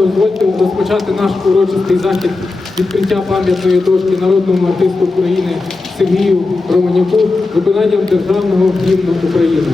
дозвольте розпочати наш урочистий захід відкриття пам'ятної дошки народному артисту України Сергію Романюку виконанням державного гімну України.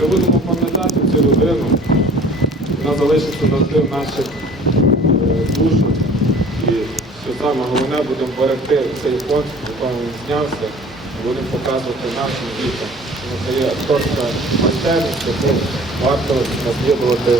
Ми будемо пам'ятати цю людину. Вона залишиться завжди в наших е, душах. І що саме головне, будемо берегти цей фонд, в якому він знявся, і будемо показувати нашим дітям. Це є акторська майстерність, яку варто наслідувати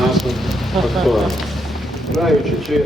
нашим акторам. граючи чи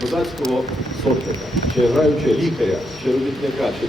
козацького сотника, чи граючи лікаря, чи робітника, чи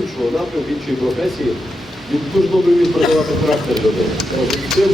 іншого напрямку, іншої професії, він дуже добре вміє продавати характер людини. Цим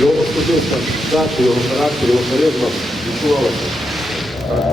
його особиста дача, його характер, його харизма відчувалася.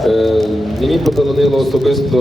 Е, Мені поталанило особисто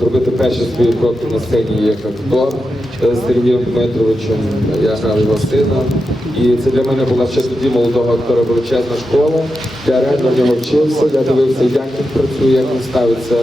зробити перші свої кроки на сцені як актор з Сергієм Дмитровичем. Я грав його сина. І це для мене була ще тоді молодого актора величезна школа. Я реально в нього вчився, я дивився, як він працює, як він ставиться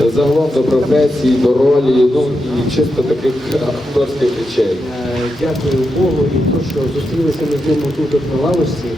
е, загалом до професії, до ролі, ну і чисто таких акторських речей. Е, Дякую Богу і то, що зустрілися ми з ним тут на лавочці.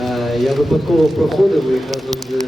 Е, Я випадково проходив, якраз от е,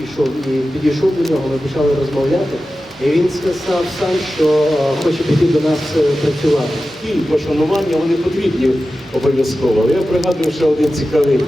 пішов і підійшов до нього, ми почали розмовляти. І він сказав сам, що е, хоче піти до нас е, працювати. І пошанування вони потрібні обов'язково. Я пригадую ще один цікавий,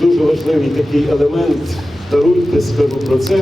дуже важливий такий елемент. Даруйте, скажу про це.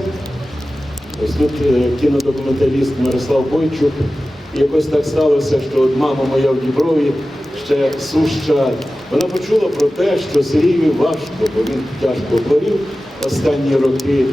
Ось тут е, кінодокументаліст Мирослав Бойчук. І якось так сталося, що от мама моя в Дніпрові ще суща. Вона почула про те, що Сергію важко, бо він тяжко хворів останні роки.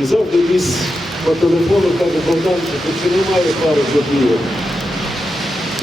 І завжди десь по телефону каже, Богданчику, чи немає пари копійок?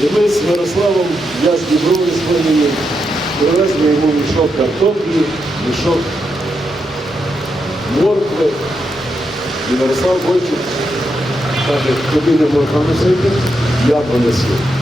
І ми з Мирославом, я з Дніпрові своєю, привезли йому мішок картоплі, мішок моркви. І Мирослав Бойчук каже, тобі не можна носити, я понесу.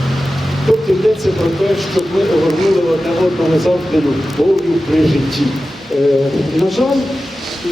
Тобто йдеться про те, щоб ми огорнули одне одного завжди любов'ю при житті. Е, На жаль,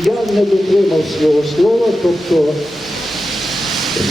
я не дотримав свого слова, тобто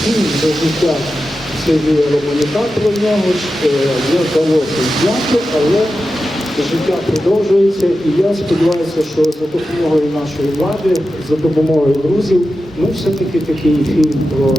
фільм за життя Сергія Романіка про нього е, не вдалося зняти, але життя продовжується і я сподіваюся, що за допомогою нашої влади, за допомогою друзів, ми все-таки такий фільм про е,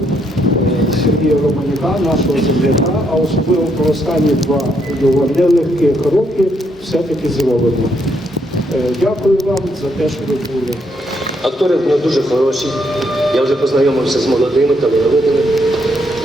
Сергія Романюка, нашого земляка, а особливо про останні два його нелегких роки все-таки зробимо. Е, Дякую вам за те, що ви були. Актори в мене дуже хороші. Я вже познайомився з молодими талановитими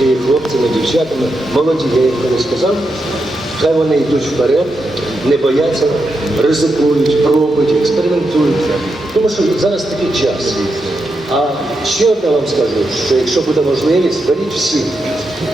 і хлопцями, дівчатами. Молоді, я їм колись сказав, хай вони йдуть вперед, не бояться, ризикують, пробують, експериментують. Тому що зараз такий час. А ще одне вам скажу, що якщо буде можливість, беріть всіх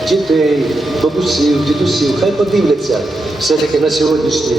дітей, бабусів, дідусів, хай подивляться все-таки на сьогоднішній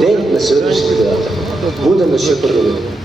день, на сьогоднішній театр. Буде на що подивитися.